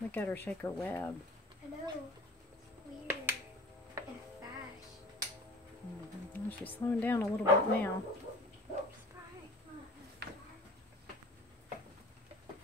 Look at her shake her web. I know. It's weird and fast. Well, mm-hmm. she's slowing down a little bit now.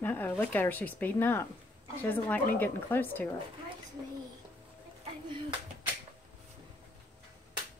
Uh-oh, look at her. She's speeding up. She doesn't like me getting close to her. That's me.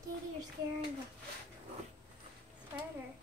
Daddy, you're scaring the spider.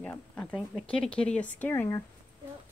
Yep, I think the kitty kitty is scaring her. Yep.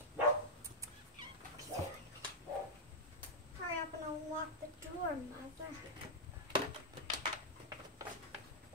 Hurry up and unlock the door, Mother.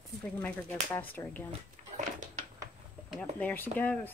See if we can make her go faster again. Yep, there she goes.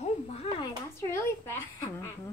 Oh my, that's really fast. hmm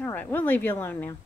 All right, we'll leave you alone now.